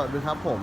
วัสดีครับผม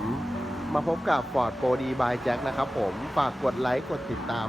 มาพบกับ Ford Pro D by Jack นะครับผมฝากกดไลค์กดติดตาม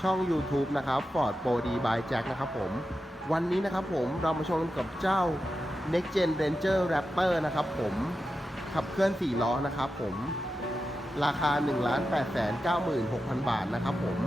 ช่อง YouTube นะครับ Ford Pro D by Jack นะครับผม วันนี้นะครับผมเรามาชมกับเจ้า Next Gen Ranger Raptor นะครับผมขับเคลื่อน 4 ล้อนะครับผมราคา 1 8 9 6 0 0 0บาทนะครับผม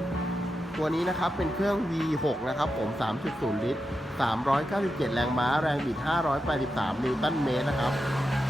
ตัวนี้นะครับเป็นเครื่อง V6 นะครับผม 3.0 ลิตร 397 แรงม้า แรงบิด 583 นิวตันเมตรนะครับ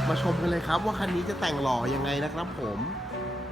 มาชมกันเลยครับว่าคันนี้จะแต่งหล่อยังไงนะครับผม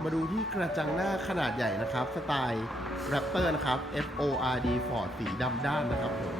มาดูที่กระจังหน้าขนาดใหญ่นะครับ สไตล์ Raptor นะครับ F O R D Ford สีดำด้านนะครับผม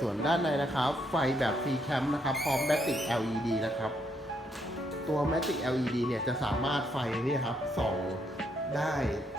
ส่วนด้านในนะครับ ไฟแบบ C Cam นะครับ พร้อม Matic LED นะครับ ตัว Matic LED เนี่ยจะสามารถไฟนี่ครับส่องได้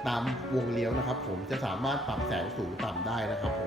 ตามวงเลี้ยวนะครับ ผมจะสามารถปรับแสงสูงต่ำได้นะครับผม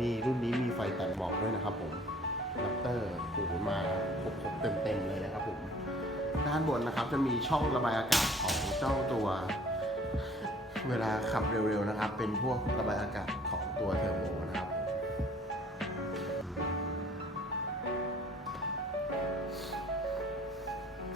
มีรุ่นนี้มีไฟตัดหมอกด้วยนะครับผมลัปเตอร์โอ้โหมาครบๆเต็มๆเลยนะครับผม ด้านบนนะครับจะมีช่องระบายอากาศของเจ้าตัว เวลาขับเร็วๆนะครับ เป็นพวกระบายอากาศของตัวเทอร์โบนะครับ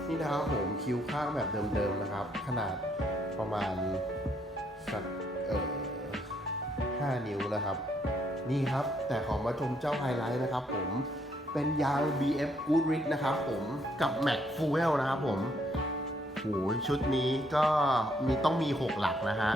นี่นะครับผมคิ้วข้างแบบเดิมๆนะครับ ขนาดประมาณสักเออ5นิ้วนะครับ นี่ครับ แต่ขอมาชมเจ้าไฮไลท์นะครับผมเป็นยาง BF Goodrich นะครับผมกับ Mac Fuel นะครับผมโหชุดนี้ก็มีต้องมี 6 หลักนะฮะ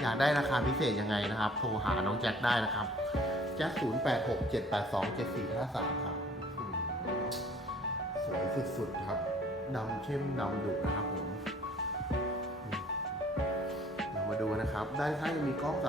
อยากได้ราคาพิเศษยังไงนะครับ โทรหาน้องแจ็คได้นะครับ แจ็ค0867827453 ครับอืมสวยสุดๆครับดำเข้มดำดุนะครับผมเรามาดูนะครับ ด้านข้างยังมีกล้อง 360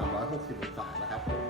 องศานะครับผม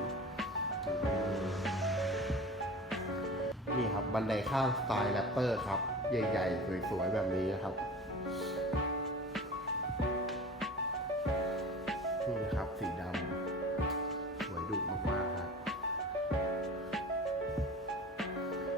นี่ครับบันไดข้างสไตล์แรปเปอร์ครับ ใหญ่ๆ สวยๆ แบบนี้นะครับนี่นะครับสีดำสวยดุมากๆครับ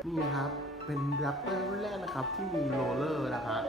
นี่นะครับเป็นแรปเปอร์รุ่นแรกนะครับ ที่มีโรลเลอร์นะครับ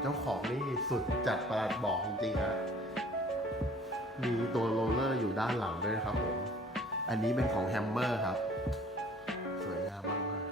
เจ้าของนี่สุดจัดประหลัดบอกจริงๆฮะมีตัวโรลเลอร์อยู่ด้านหลังด้วยนะครับผม อันนี้เป็นของแฮมเมอร์ครับ สวยงามมากๆ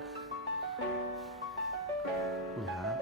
นี่ครับ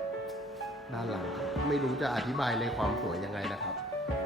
ด้านหลังไม่รู้จะอธิบายในความสวยยังไงนะครับ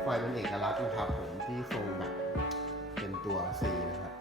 ไฟเป็นเอกลักษณ์นะครับผมที่ทรงแบบเป็นตัว C นะครับ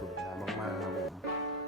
สวยงามมากๆครับผม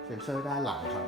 เซนเซอร์ด้านหลังครับ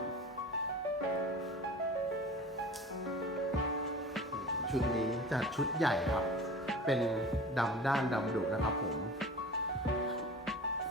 ชุดนี้จัดชุดใหญ่ครับ เป็นดำด้านดำดุนะครับผม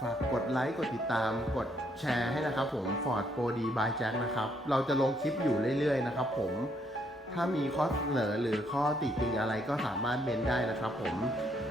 ฝากกดไลค์กดติดตามกดแชร์ให้นะครับผม Ford Pro D by Jack นะครับ เราจะลงคลิปอยู่เรื่อยๆนะครับผมถ้ามีข้อเสนอหรือข้อติติงอะไรก็สามารถเมนได้นะครับผม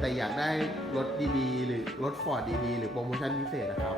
แต่อยากได้รถดีๆ หรือรถ Ford ดีๆ หรือโปรโมชั่นพิเศษนะครับ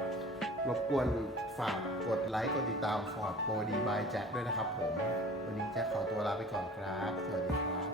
รบกวนฝากกดไลค์กดติดตาม Ford Pro D by Jack ด้วยนะครับผม วันนี้แจ็คขอตัวลาไปก่อนครับ สวัสดีครับ